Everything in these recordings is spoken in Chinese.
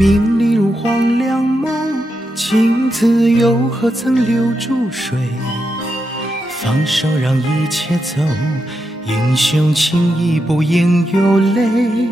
名利如黄粱梦，情字又何曾留住水？放手让一切走，英雄情义不应有泪。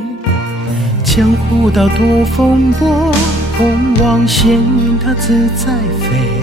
江湖道多风波，空望闲云它自在飞。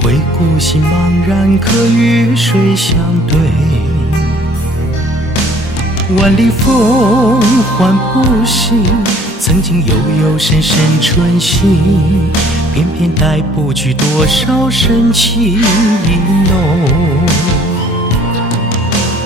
回顾心茫然，可与谁相对？万里风唤不醒，曾经悠悠深深春心，偏偏带不去多少深情浓。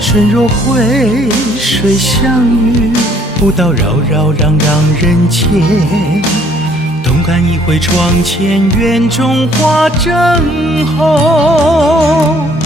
春若回，水相遇，不到扰扰攘攘人间。东看一回窗前院中花正红。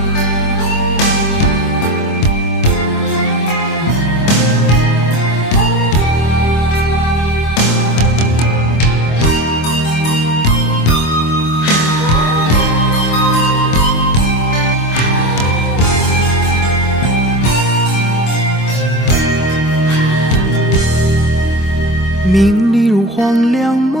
名利如黄粱梦，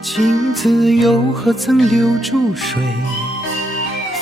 镜子又何曾留住谁？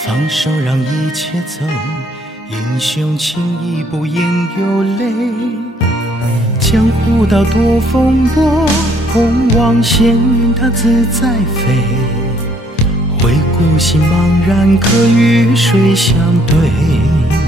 放手让一切走，英雄情义不应有泪。江湖道多风波，空望闲云它自在飞。回顾心茫然，可与谁相对？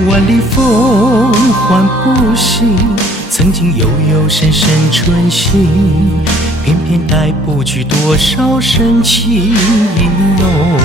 万里风唤不醒，曾经悠悠深深春心，偏偏带不去多少深情意浓。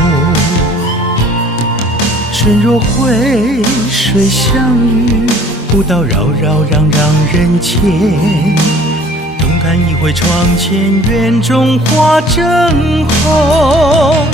春若回，水相遇，不到扰扰攘攘人间。动感一回窗前院中花正红。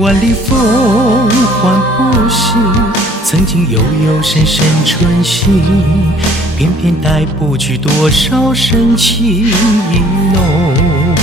万里风唤不醒，曾经幽幽深深春心，偏偏带不去多少深情意浓。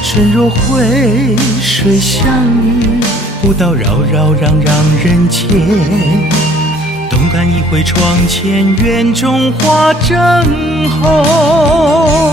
春若回，水相遇，不到扰扰攘攘人间。动感一回窗前院中花正红。